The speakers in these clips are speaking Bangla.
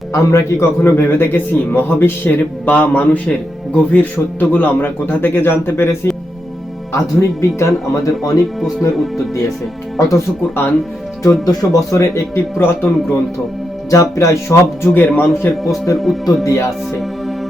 আমরা কি কখনো ভেবে দেখেছি মহাবিশ্বের বা মানুষের গভীর সত্যগুলো আমরা কোথা থেকে জানতে পেরেছি? আধুনিক বিজ্ঞান আমাদের অনেক প্রশ্নের উত্তর দিয়েছে। অথচ কুরআন চোদ্দশো বছরের একটি পুরাতন গ্রন্থ, যা প্রায় সব যুগের মানুষের প্রশ্নের উত্তর দিয়ে আসছে।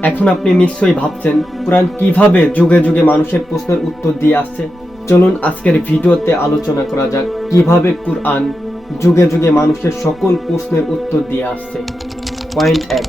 এখন আপনি নিশ্চয়ই ভাবছেন, কোরআন কীভাবে যুগে যুগে মানুষের প্রশ্নের উত্তর দিয়ে আসছে? চলুন আজকের ভিডিওতে আলোচনা করা যাক, কীভাবে কুরআন যুগে যুগে মানুষের সকল প্রশ্নের উত্তর দিয়ে আসছে। পয়েন্ট এক,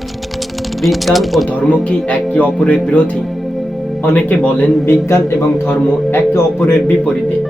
বিজ্ঞান ও ধর্ম কি একে অপরের বিরোধী? অনেকে বলেন বিজ্ঞান এবং ধর্ম একে অপরের বিপরীতে।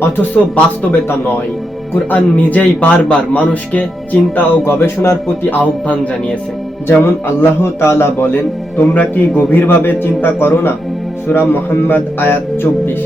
অথচ বাস্তবে তা নয়। কুরআন নিজেই বারবার মানুষকে চিন্তা ও গবেষণার প্রতি আহ্বান জানিয়েছে। যেমন আল্লাহ তাআলা বলেন, তোমরা কি গভীরভাবে চিন্তা করো না? সূরা মুহাম্মদ আয়াত চব্বিশ।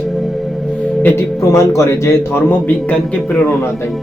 এটি প্রমাণ করে যে ধর্ম বিজ্ঞানকে প্রেরণা দেয়।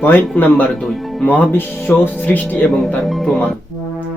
পয়েন্ট নাম্বার দুই, মহাবিশ্ব সৃষ্টি এবং তার প্রমাণ।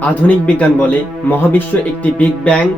আধুনিক বিজ্ঞান বলে মহাবিশ্ব একটি বিগ ব্যাং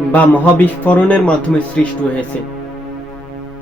বা মহাবিস্ফোরণের মাধ্যমে সৃষ্টি হয়েছে।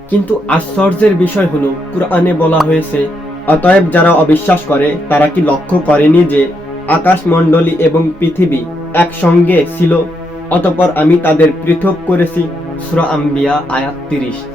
কিন্তু আশ্চর্যের বিষয় হলো, কুরআনে বলা হয়েছে, অতএব যারা অবিশ্বাস করে, তারা কি লক্ষ্য করেনি যে আকাশমণ্ডলী এবং পৃথিবী একসঙ্গে ছিল? অতপর আমি তাদের পৃথক করেছি। সূরা আম্বিয়া, আয়াত তিরিশ।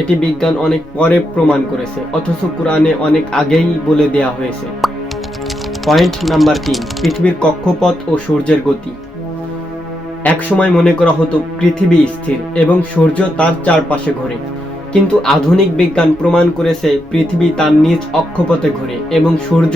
এটি বিজ্ঞান অনেক পরে প্রমাণ করেছে, অথচ কোরআনে অনেক আগেই বলে দেয়া হয়েছে। পয়েন্ট নাম্বার তিন, পৃথিবীর কক্ষপথ ও সূর্যের গতি। এক সময় মনে করা হতো পৃথিবী স্থির এবং সূর্য তার চারপাশে ঘোরে, কিন্তু আধুনিক বিজ্ঞান প্রমাণ করেছে পৃথিবী তার নিজ অক্ষপথে ঘোরে এবং সূর্য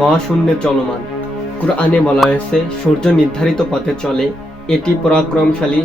মহাশূন্যে চলমান। কোরআনে বলা হয়েছে, সূর্য নির্ধারিত পথে চলে, এটি পরাক্রমশালী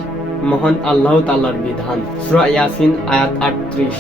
মহান আল্লাহ তাল্লার বিধান। সূরা ইয়াসিন, আয়াত আটত্রিশ।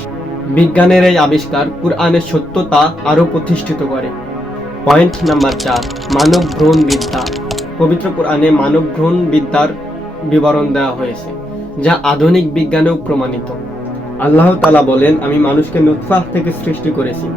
বিজ্ঞানের এই আবিষ্কার কুরআনের সত্যতা আরও প্রতিষ্ঠিত করে। পয়েন্ট নাম্বার চার মানব ভ্রূণ বিদ্যা পবিত্র কোরআনে মানব ভ্রূণ বিদ্যার বিবরণ দেওয়া হয়েছে, যা আধুনিক বিজ্ঞানেও প্রমাণিত। আল্লাহ তালা বলেন, আমি মানুষকে নুৎফাহ থেকে সৃষ্টি করেছি।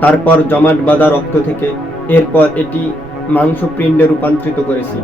তারপর জমাট বাঁধা রক্ত থেকে এরপর এটি মাংস পিণ্ডে রূপান্তরিত করেছি।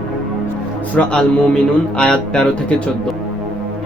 সূরা আল মুমিনুন আয়াত তেরো থেকে চোদ্দ।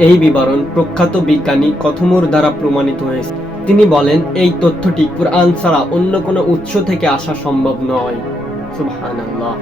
এই বিবরণ প্রখ্যাত বিজ্ঞানী কথমুর দ্বারা প্রমাণিত হয়েছে। তিনি বলেন, এই তথ্যটি কুরআন ছাড়া অন্য কোনো উৎস থেকে আসা সম্ভব নয়। সুবহানাল্লাহ।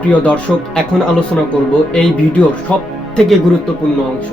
প্রিয় দর্শক, এখন আলোচনা করব এই ভিডিওর সব থেকে গুরুত্বপূর্ণ অংশ।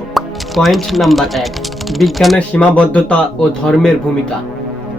পয়েন্ট নাম্বার এক, বিজ্ঞানের সীমাবদ্ধতা ও ধর্মের ভূমিকা।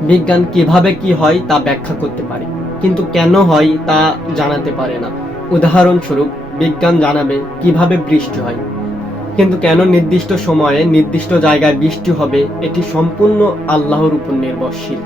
বিজ্ঞান কীভাবে কি হয় তা ব্যাখ্যা করতে পারে, কিন্তু কেন হয় তা জানাতে পারে না। উদাহরণস্বরূপ, বিজ্ঞান জানাবে কীভাবে বৃষ্টি হয়। কিন্তু কেন নির্দিষ্ট সময়ে নির্দিষ্ট জায়গায় বৃষ্টি হবে, এটি সম্পূর্ণ আল্লাহর উপর নির্ভরশীল।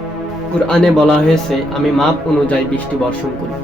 কুরআনে বলা হয়েছে, আমি মাপ অনুযায়ী বৃষ্টি বর্ষণ করি।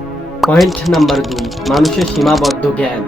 পয়েন্ট নাম্বার দুই, মানুষের সীমাবদ্ধ জ্ঞান।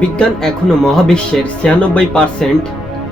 বিজ্ঞান এখনও মহাবিশ্বের ছিয়ানব্বই পার্সেন্ট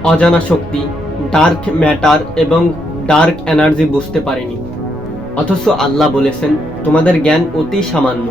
অজানা শক্তি ডার্ক ম্যাটার এবং ডার্ক এনার্জি বুঝতে পারেনি। অথচ আল্লাহ বলেছেন, তোমাদের জ্ঞান অতি সামান্য।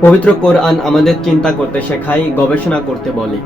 পবিত্র কোরআন আমাদের চিন্তা করতে শেখায়, গবেষণা করতে বলে।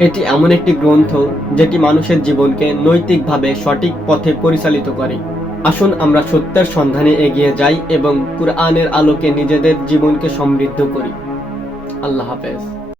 এটি এমন একটি গ্রন্থ যেটি মানুষের জীবনকে নৈতিকভাবে সঠিক পথে পরিচালিত করে। আসুন আমরা সত্যের সন্ধানে এগিয়ে যাই এবং কুরআনের আলোকে নিজেদের জীবনকে সমৃদ্ধ করি। আল্লাহ হাফেজ।